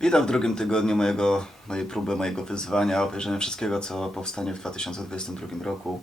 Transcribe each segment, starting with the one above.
Witam w drugim tygodniu mojego, mojej próby, mojego wyzwania, obejrzenia wszystkiego, co powstanie w 2022 roku.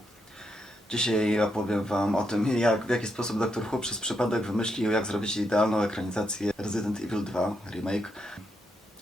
Dzisiaj opowiem Wam o tym, jak, w jaki sposób Dr. Who przez przypadek wymyślił, jak zrobić idealną ekranizację Resident Evil 2 remake,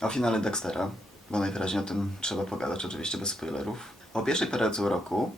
o finale Dextera, bo najwyraźniej o tym trzeba pogadać, oczywiście bez spoilerów, o pierwszej perełce roku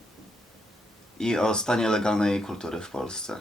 i o stanie legalnej kultury w Polsce.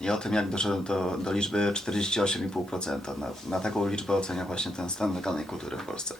I o tym, jak doszedłem do, do liczby 48,5%. Na, na taką liczbę ocenia właśnie ten stan legalnej kultury w Polsce.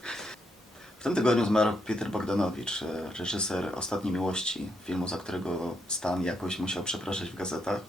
W tym tygodniu zmarł Peter Bogdanowicz, e, reżyser Ostatniej Miłości, filmu, za którego Stan jakoś musiał przepraszać w gazetach,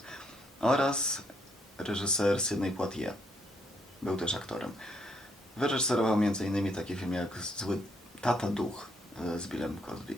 oraz reżyser Sydney Poitier. Był też aktorem. Wyreżyserował m.in. taki film jak Zły Tata Duch e, z Billem Cosby.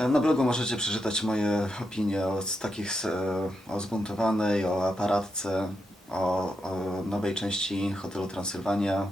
E, Na blogu możecie przeczytać moje opinie o takich e, o zbuntowanej, o aparatce, o, o nowej części Hotelu Transylwania.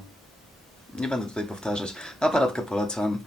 Nie będę tutaj powtarzać. Aparatkę polecam,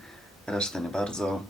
resztę nie bardzo.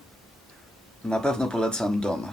Na pewno polecam Dom,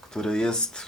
który jest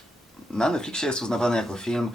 na Netflixie jest uznawany jako film,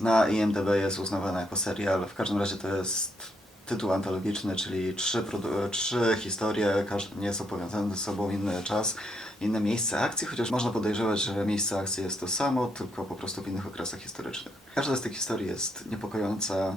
na IMDb jest uznawany jako serial. W każdym razie to jest tytuł antologiczny, czyli trzy, trzy historie, każdy nie są powiązane ze sobą, inny czas, inne miejsce akcji, chociaż można podejrzewać, że miejsce akcji jest to samo, tylko po prostu w innych okresach historycznych. Każda z tych historii jest niepokojąca,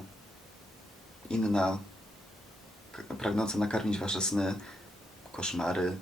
inna, k- pragnąca nakarmić wasze sny, koszmary.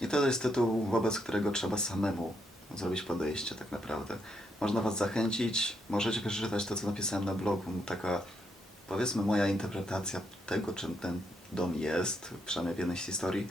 I to jest tytuł, wobec którego trzeba samemu zrobić podejście tak naprawdę. Można was zachęcić, możecie przeczytać to, co napisałem na blogu, taka powiedzmy moja interpretacja tego, czym ten dom jest, przynajmniej w jednej z historii,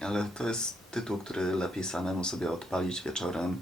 ale to jest tytuł, który lepiej samemu sobie odpalić wieczorem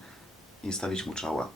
i stawić mu czoła.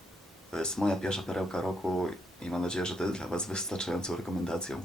To jest moja pierwsza perełka roku i mam nadzieję, że to jest dla Was wystarczającą rekomendacją.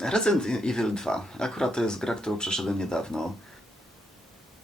Resident Evil 2. Akurat to jest gra, którą przeszedłem niedawno.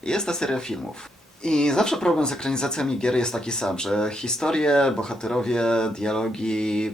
Jest ta seria filmów. I zawsze problem z ekranizacjami gier jest taki sam, że historie, bohaterowie, dialogi,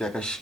jakaś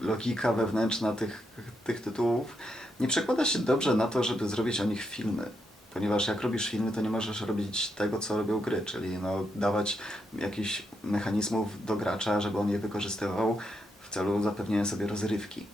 logika wewnętrzna tych, tych tytułów nie przekłada się dobrze na to, żeby zrobić o nich filmy. Ponieważ jak robisz filmy, to nie możesz robić tego, co robią gry, czyli no, dawać jakichś mechanizmów do gracza, żeby on je wykorzystywał w celu zapewnienia sobie rozrywki.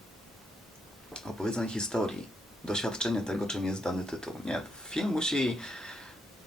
Opowiedzenia historii, doświadczenie tego, czym jest dany tytuł. Nie, film musi,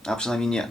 a przynajmniej nie.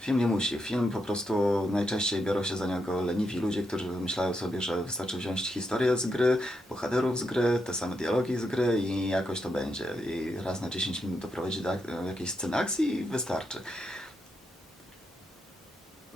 Film nie musi. Film po prostu najczęściej biorą się za niego leniwi ludzie, którzy myślają sobie, że wystarczy wziąć historię z gry, bohaterów z gry, te same dialogi z gry i jakoś to będzie. I raz na 10 minut doprowadzi do ak- jakiejś sceny akcji i wystarczy.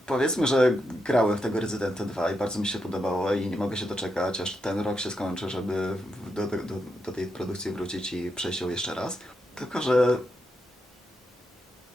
Powiedzmy, że grałem w tego Residenta 2 i bardzo mi się podobało i nie mogę się doczekać, aż ten rok się skończy, żeby do, do, do tej produkcji wrócić i przejść ją jeszcze raz. Tylko, że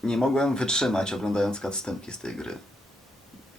nie mogłem wytrzymać oglądając cutscenki z tej gry.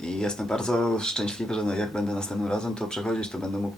I jestem bardzo szczęśliwy, że no, jak będę następnym razem to przechodzić, to będę mógł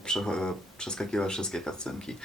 przeskakiwać wszystkie cutscenki.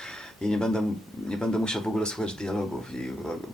I nie będę, nie będę musiał w ogóle słuchać dialogów, i,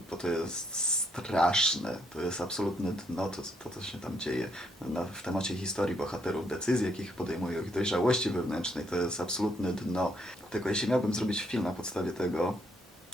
bo to jest straszne. To jest absolutne dno, to, to co się tam dzieje na, w temacie historii bohaterów, decyzji, jakich podejmują, ich dojrzałości wewnętrznej. To jest absolutne dno. Tylko jeśli miałbym zrobić film na podstawie tego,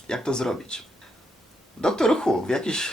jak to zrobić? Doktor Who, w jakiś...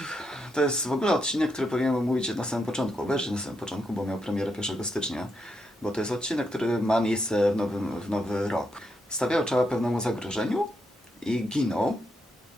To jest w ogóle odcinek, który powinienem omówić na samym początku, obejrzeć na samym początku, bo miał premierę 1 stycznia. Bo to jest odcinek, który ma miejsce w, nowym, w nowy rok. Stawiają czoła pewnemu zagrożeniu i giną,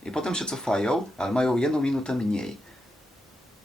i potem się cofają, ale mają jedną minutę mniej.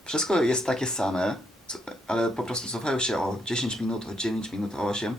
Wszystko jest takie same, ale po prostu cofają się o 10 minut, o 9 minut, o 8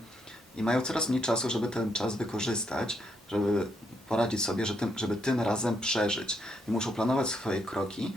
i mają coraz mniej czasu, żeby ten czas wykorzystać, żeby poradzić sobie, że tym, żeby tym razem przeżyć. I muszą planować swoje kroki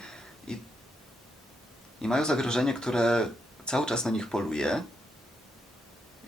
i, mają zagrożenie, które cały czas na nich poluje.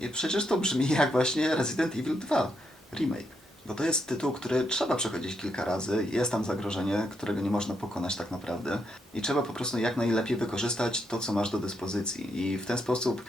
I przecież to brzmi jak właśnie Resident Evil 2 remake. Bo to jest tytuł, który trzeba przechodzić kilka razy, jest tam zagrożenie, którego nie można pokonać tak naprawdę. I trzeba po prostu jak najlepiej wykorzystać to, co masz do dyspozycji. I w ten sposób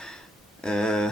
e,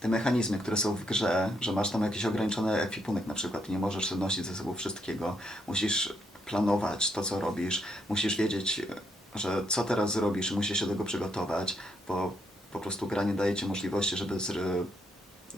te mechanizmy, które są w grze, że masz tam jakiś ograniczony ekwipunek na przykład, nie możesz nosić ze sobą wszystkiego, musisz planować to, co robisz, musisz wiedzieć, że co teraz zrobisz, musisz się do tego przygotować, bo po prostu gra nie daje ci możliwości, żeby zr-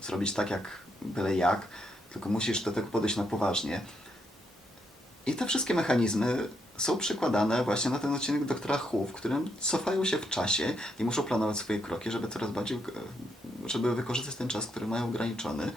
zrobić tak jak byle jak, tylko musisz do tego podejść na poważnie. I te wszystkie mechanizmy są przykładane właśnie na ten odcinek doktora Who, w którym cofają się w czasie i muszą planować swoje kroki, żeby coraz bardziej, żeby wykorzystać ten czas, który mają ograniczony,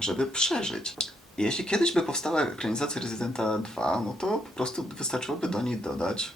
żeby przeżyć. jeśli kiedyś by powstała ekranizacja Residenta 2, no to po prostu wystarczyłoby do niej dodać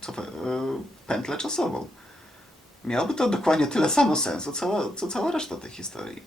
co, e, pętlę czasową. Miałoby to dokładnie tyle samo sensu, co, cała reszta tej historii.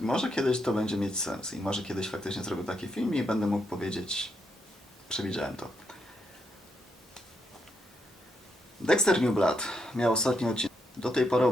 Może kiedyś to będzie mieć sens i może kiedyś faktycznie zrobię taki film i będę mógł powiedzieć, przewidziałem to. Dexter New Blood miał ostatni odcinek. Do tej pory e,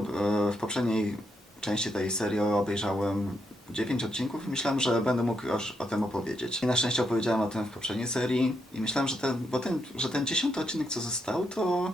w poprzedniej części tej serii obejrzałem 9 odcinków myślałem, że będę mógł już o tym opowiedzieć. I na szczęście opowiedziałem o tym w poprzedniej serii i myślałem, że ten, bo ten, że ten dziesiąty odcinek, co został, to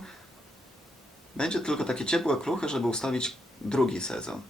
będzie tylko takie ciepłe kruchy, żeby ustawić drugi sezon.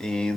I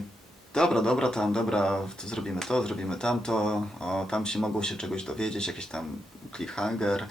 dobra, dobra, tam, dobra, to zrobimy to, zrobimy tamto, o, tam się mogą się czegoś dowiedzieć, jakiś tam cliffhanger,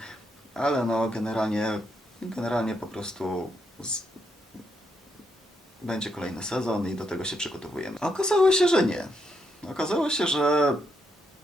ale no generalnie, generalnie po prostu będzie kolejny sezon i do tego się przygotowujemy. Okazało się, że nie. Okazało się, że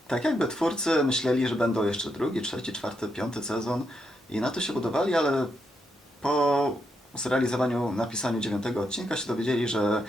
tak jakby twórcy myśleli, że będą jeszcze drugi, trzeci, czwarty, piąty sezon i na to się budowali, ale po zrealizowaniu, napisaniu dziewiątego odcinka się dowiedzieli, że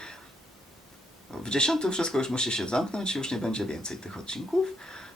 w dziesiątym wszystko już musi się zamknąć i już nie będzie więcej tych odcinków.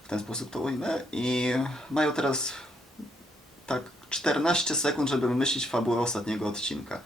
W ten sposób to ujmę. I mają teraz tak 14 sekund, żeby wymyślić fabułę ostatniego odcinka.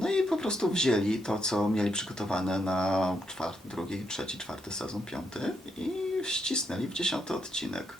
No i po prostu wzięli to, co mieli przygotowane na czwarty, drugi, trzeci, czwarty sezon, piąty i ścisnęli w dziesiąty odcinek.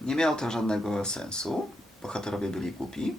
Nie miało to żadnego sensu. Bohaterowie byli głupi.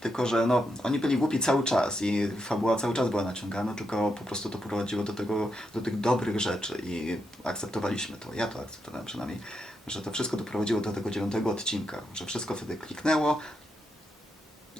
Tylko, że no, oni byli głupi cały czas i fabuła cały czas była naciągana, tylko po prostu to prowadziło do tego, do tych dobrych rzeczy i akceptowaliśmy to. Ja to akceptowałem przynajmniej, że to wszystko doprowadziło do tego dziewiątego odcinka, że wszystko wtedy kliknęło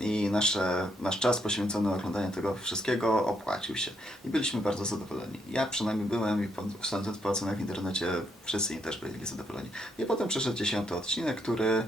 i nasze, nasz czas poświęcony oglądaniu tego wszystkiego opłacił się. I byliśmy bardzo zadowoleni. Ja przynajmniej byłem i sądząc po ocenach w internecie, wszyscy inni też byli zadowoleni. I potem przyszedł dziesiąty odcinek, który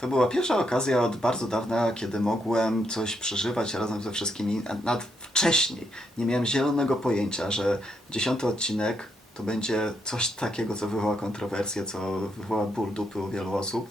to była pierwsza okazja od bardzo dawna, kiedy mogłem coś przeżywać razem ze wszystkimi, nawet wcześniej. Nie miałem zielonego pojęcia, że dziesiąty odcinek to będzie coś takiego, co wywoła kontrowersję, co wywoła ból dupy u wielu osób.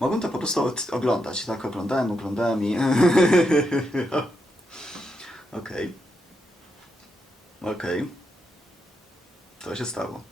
Mogłem to po prostu oglądać. Tak oglądałem, oglądałem i... Okej. Okej. To się stało.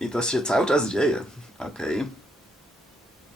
I to się cały czas dzieje. Okej.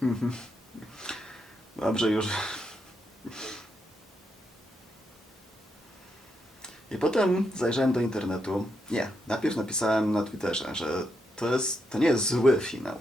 Mhm. Dobrze już. I potem zajrzałem do internetu. Nie, najpierw napisałem na Twitterze, że to, jest, to nie jest zły finał.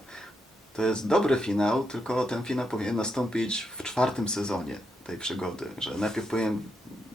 To jest dobry finał, tylko ten finał powinien nastąpić w czwartym sezonie tej przygody. Że najpierw powinien,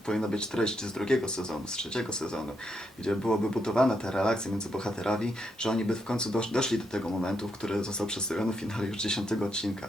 powinna być treść z drugiego sezonu, z trzeciego sezonu, gdzie byłoby budowana ta relacja między bohaterami, że oni by w końcu dosz, doszli do tego momentu, w który został przedstawiony w finale już dziesiątego odcinka.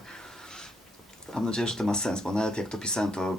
Mam nadzieję, że to ma sens, bo nawet jak to pisałem, to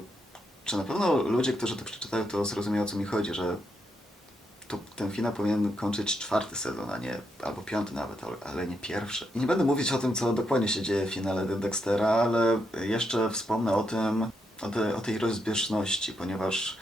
czy na pewno ludzie, którzy to przeczytają, to zrozumieją o co mi chodzi, że to ten finał powinien kończyć czwarty sezon, a nie, albo piąty nawet, ale, nie pierwszy. I nie będę mówić o tym, co dokładnie się dzieje w finale Dextera, ale jeszcze wspomnę o tym, o, te, o tej rozbieżności, ponieważ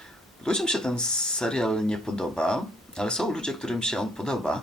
ludziom się ten serial nie podoba, ale są ludzie, którym się on podoba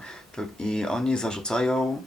i oni zarzucają,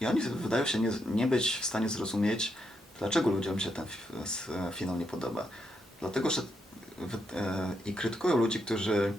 i oni wydają się nie, nie być w stanie zrozumieć, dlaczego ludziom się ten finał nie podoba. Dlatego, że e, i krytykują ludzi, którzy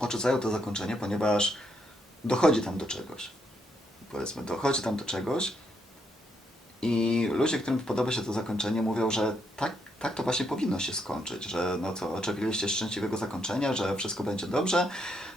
odrzucają to zakończenie, ponieważ dochodzi tam do czegoś. Powiedzmy, dochodzi tam do czegoś i ludzie, którym podoba się to zakończenie, mówią, że tak, tak to właśnie powinno się skończyć, że no co, oczekiwaliście szczęśliwego zakończenia, że wszystko będzie dobrze,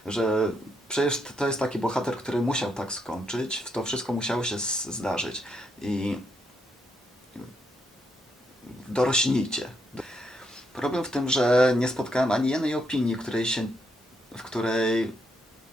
że przecież to jest taki bohater, który musiał tak skończyć, to wszystko musiało się zdarzyć i dorośnijcie. Problem w tym, że nie spotkałem ani jednej opinii, której się, w której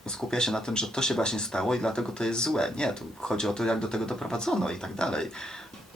skupia się na tym, że to się właśnie stało i dlatego to jest złe. Nie, tu chodzi o to, jak do tego doprowadzono i tak dalej.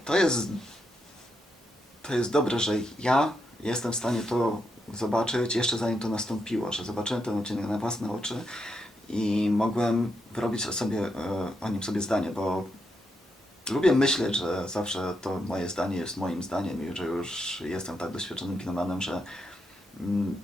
To jest, to jest dobre, że ja jestem w stanie to zobaczyć jeszcze zanim to nastąpiło, że zobaczyłem ten odcinek na własne oczy i mogłem wyrobić sobie, e, o nim sobie zdanie, bo lubię myśleć, że zawsze to moje zdanie jest moim zdaniem i że już jestem tak doświadczonym kinomanem, że mm,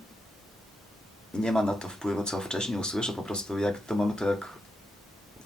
nie ma na to wpływu, co wcześniej usłyszę, po prostu jak do momentu, jak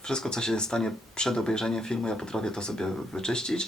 wszystko, co się stanie przed obejrzeniem filmu, ja potrafię to sobie wyczyścić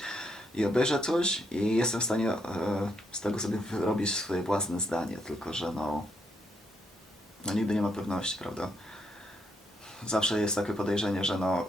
i obejrzę coś i jestem w stanie e, z tego sobie wyrobić swoje własne zdanie, tylko że no no nigdy nie ma pewności, prawda? Zawsze jest takie podejrzenie, że no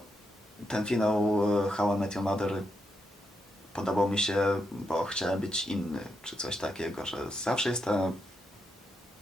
ten finał e, How I Met Your Mother podobał mi się, bo chciałem być inny, czy coś takiego, że zawsze jest ta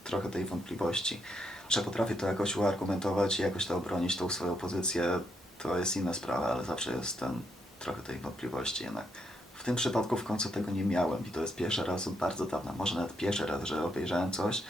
trochę tej wątpliwości, że potrafię to jakoś uargumentować i jakoś to obronić, tą swoją pozycję, to jest inna sprawa, ale zawsze jest ten trochę tej wątpliwości jednak. W tym przypadku w końcu tego nie miałem i to jest pierwszy raz od bardzo dawna, może nawet pierwszy raz, że obejrzałem coś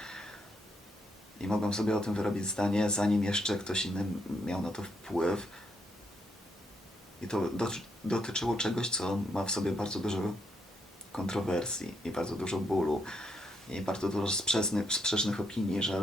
i mogłem sobie o tym wyrobić zdanie, zanim jeszcze ktoś inny miał na to wpływ. I to doty- dotyczyło czegoś, co ma w sobie bardzo dużo kontrowersji i bardzo dużo bólu i bardzo dużo sprzecznych, sprzecznych opinii, że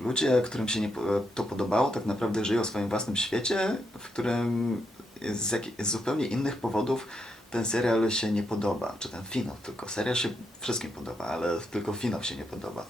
ludzie, którym się nie, to podobało, tak naprawdę żyją w swoim własnym świecie, w którym z, jak, z zupełnie innych powodów ten serial się nie podoba, czy ten finał tylko. Serial się wszystkim podoba, ale tylko finał się nie podoba.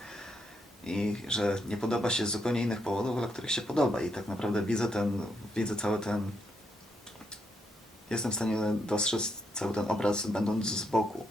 I że nie podoba się z zupełnie innych powodów, dla których się podoba. I tak naprawdę widzę ten, widzę cały ten jestem w stanie dostrzec cały ten obraz będąc z boku.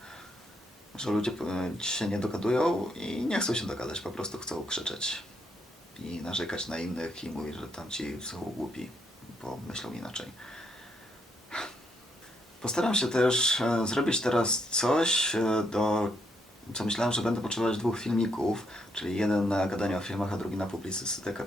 Że ludzie e, się nie dogadują i nie chcą się dogadać, po prostu chcą krzyczeć i narzekać na innych i mówić, że tamci są głupi, bo myślą inaczej. Postaram się też e, zrobić teraz coś e, do co myślałem, że będę potrzebować dwóch filmików, czyli jeden na gadanie o filmach, a drugi na publicystykę.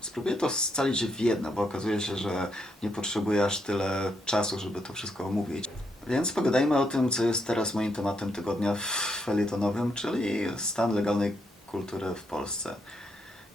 Spróbuję to scalić w jedno, bo okazuje się, że nie potrzebuję aż tyle czasu, żeby to wszystko omówić. Więc pogadajmy o tym, co jest teraz moim tematem tygodnia felietonowym, czyli stan legalnej kultury w Polsce.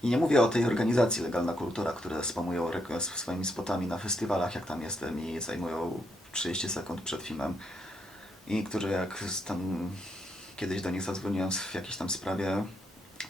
I nie mówię o tej organizacji Legalna Kultura, które spamują swoimi spotami na festiwalach, jak tam jestem i zajmują 30 sekund przed filmem. I którzy jak tam kiedyś do nich zadzwoniłem w jakiejś tam sprawie,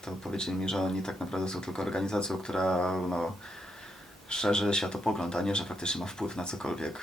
to powiedzieli mi, że oni tak naprawdę są tylko organizacją, która no, szerzy światopogląd, a nie, że faktycznie ma wpływ na cokolwiek.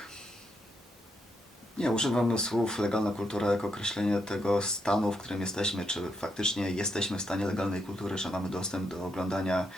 Nie, używam słów legalna kultura jako określenie tego stanu, w którym jesteśmy, czy faktycznie jesteśmy w stanie legalnej kultury, że mamy dostęp do oglądania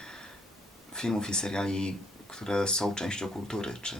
filmów i seriali, które są częścią kultury, czy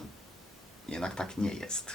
jednak tak nie jest.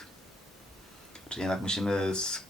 Czy jednak musimy z,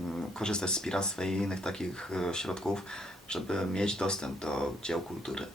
mm, korzystać z piractwa i innych takich e, środków, żeby mieć dostęp do dzieł kultury.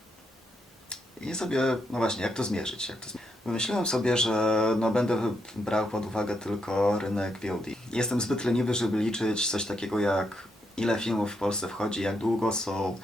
I sobie, no właśnie, jak to zmierzyć? Jak to zmierzyć? Wymyśliłem sobie, że no będę brał pod uwagę tylko rynek VOD. Jestem zbyt leniwy, żeby liczyć coś takiego jak ile filmów w Polsce wchodzi, jak długo są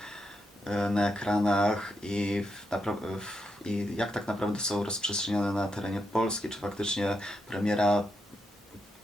e, na ekranach i, w, i jak tak naprawdę są rozprzestrzenione na terenie Polski, czy faktycznie premiera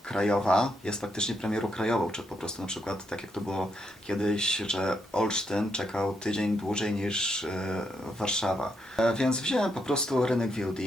krajowa jest faktycznie premierą krajową, czy po prostu na przykład tak jak to było kiedyś, że Olsztyn czekał tydzień dłużej niż e, Warszawa. E, więc wziąłem po prostu rynek VOD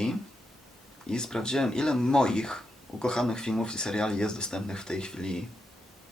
i sprawdziłem ile moich ukochanych filmów i seriali jest dostępnych w tej chwili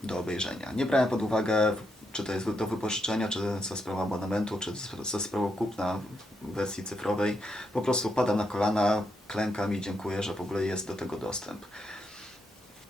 do obejrzenia. Nie brałem pod uwagę czy to jest do wypożyczenia, czy za sprawą abonamentu, czy za sprawą kupna w wersji cyfrowej. Po prostu padam na kolana, klękam i dziękuję, że w ogóle jest do tego dostęp.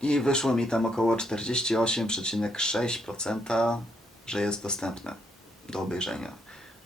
I wyszło mi tam około 48,6%, że jest dostępne do obejrzenia.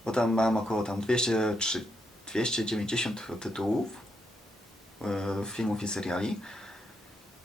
Bo tam mam około tam 203, 290 tytułów filmów i seriali,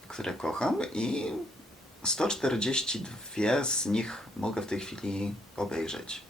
które kocham i 142 z nich mogę w tej chwili obejrzeć.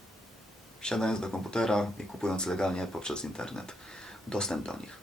Wsiadając do komputera i kupując legalnie poprzez internet dostęp do nich.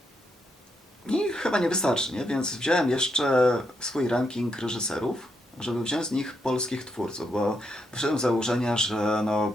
I chyba nie wystarczy, nie? Więc wziąłem jeszcze swój ranking reżyserów, żeby wziąć z nich polskich twórców, bo wyszedłem z założenia, że no,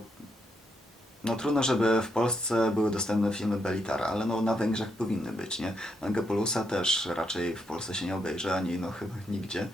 no trudno, żeby w Polsce były dostępne filmy Belitara, ale no na Węgrzech powinny być, nie? Angepolusa też raczej w Polsce się nie obejrzy, ani no chyba nigdzie,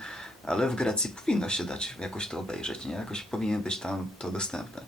ale w Grecji powinno się dać jakoś to obejrzeć, nie? Jakoś powinien być tam to dostępne.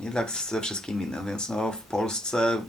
I tak ze wszystkim innym, więc no w Polsce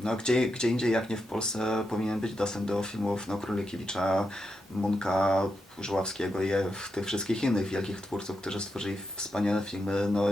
no gdzie, gdzie indziej jak nie w Polsce powinien być dostęp do filmów no, Królikiewicza, Munka, Żuławskiego i tych wszystkich innych wielkich twórców, którzy stworzyli wspaniałe filmy, no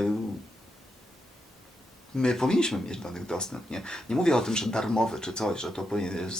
my powinniśmy mieć do nich dostęp, nie? Nie mówię o tym, że darmowy czy coś, że to powinien.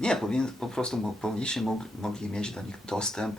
Nie, powinien, po prostu powinniśmy mogli, mieć do nich dostęp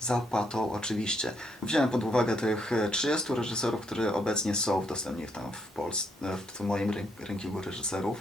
za opłatą oczywiście. Wziąłem pod uwagę tych e, 30 reżyserów, którzy obecnie są dostępni tam w Polsce, w moim rankingu reżyserów.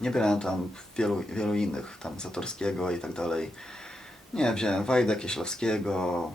Nie brałem tam wielu, wielu innych, tam Zatorskiego i tak dalej. Nie, wziąłem Wajdę Kieślowskiego,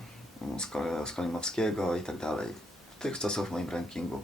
Sko- Skolimowskiego i tak dalej. Tych, co są w moim rankingu.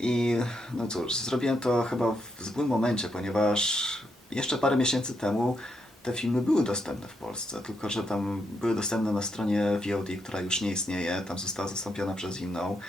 I no cóż, zrobiłem to chyba w złym momencie, ponieważ jeszcze parę miesięcy temu te filmy były dostępne w Polsce, tylko że tam były dostępne na stronie VOD, która już nie istnieje, tam została zastąpiona przez inną.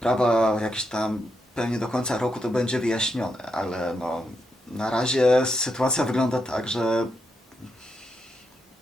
Prawa jakieś tam pewnie do końca roku to będzie wyjaśnione, ale no na razie sytuacja wygląda tak, że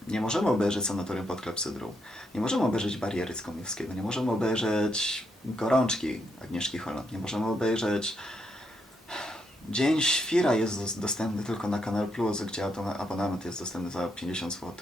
nie możemy obejrzeć sanatorium pod klepsydrą, nie możemy obejrzeć bariery Skomiewskiego, nie możemy obejrzeć gorączki Agnieszki Holland, nie możemy obejrzeć Dzień Świra jest dos- dostępny tylko na Kanal Plus, gdzie abon- abonament jest dostępny za 50 zł.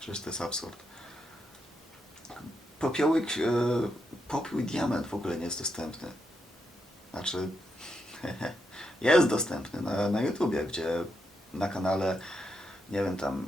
Przecież to jest absurd. Popioły, k- e, popiół i diament w ogóle nie jest dostępny. Znaczy, jest dostępny na, na YouTubie, gdzie na kanale, nie wiem, tam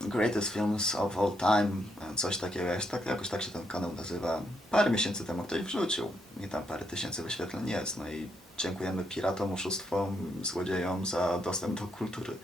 Greatest Films of All Time, coś takiego, jakoś tak, jakoś tak się ten kanał nazywa. Parę miesięcy temu ktoś wrzucił i tam parę tysięcy wyświetleń jest. No i dziękujemy piratom, oszustwom, złodziejom za dostęp do kultury.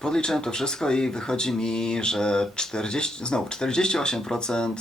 Podliczyłem to wszystko i wychodzi mi, że 40, znowu 48%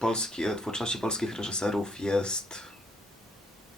polski, twórczości polskich reżyserów jest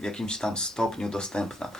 w jakimś tam stopniu dostępna.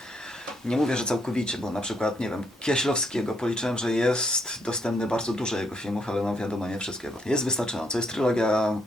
Nie mówię, że całkowicie, bo na przykład, nie wiem, Kieślowskiego policzyłem, że jest dostępne bardzo dużo jego filmów, ale no wiadomo, nie wszystkiego. Jest wystarczająco. Jest trylogia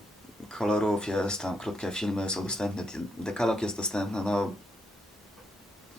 kolorów, jest tam krótkie filmy, są dostępne, dekalog jest dostępny, no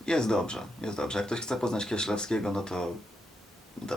jest dobrze, jest dobrze. Jak ktoś chce poznać Kieślowskiego, no to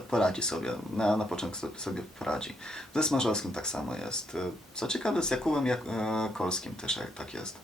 poradzi sobie, na, na początku sobie- poradzi. Ze Smarzowskim tak samo jest. Co ciekawe, z Jakubem Jak e, Kolskim też jak tak jest.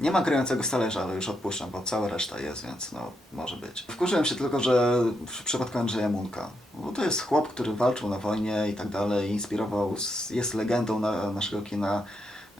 Nie ma grającego stalerza, ale już odpuszczam, bo cała reszta jest, więc no, może być. Wkurzyłem się tylko, że w przypadku Andrzeja Munka, bo to jest chłop, który walczył na wojnie i tak dalej, inspirował, jest legendą na, naszego kina,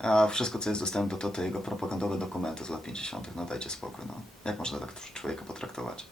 a wszystko, co jest dostępne, to, to jego propagandowe dokumenty z lat 50. No dajcie spokój, no. Jak można tak człowieka potraktować?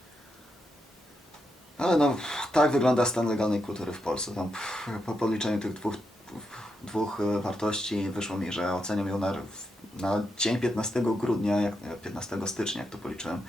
Ale no, tak wygląda stan legalnej kultury w Polsce. Tam, pff, po podliczeniu tych dwóch, dwóch e, wartości wyszło mi, że oceniam ją na, na dzień 15 grudnia, jak, e, 15 stycznia, jak to policzyłem,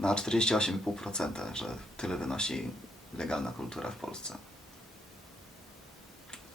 na 48,5%, że tyle wynosi legalna kultura w Polsce.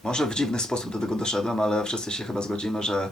Może w dziwny sposób do tego doszedłem, ale wszyscy się chyba zgodzimy, że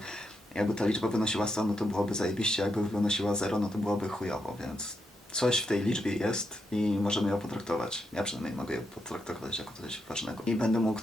jakby ta liczba wynosiła 100, no to byłoby zajebiście, jakby wynosiła 0, no to byłoby chujowo, więc coś w tej liczbie jest i możemy ją potraktować. Ja przynajmniej mogę ją potraktować jako coś ważnego. I będę mógł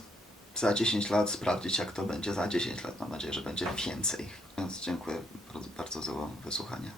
za 10 lat sprawdzić, jak to będzie za 10 lat. Mam nadzieję, że będzie więcej. Więc dziękuję bardzo, za wysłuchanie.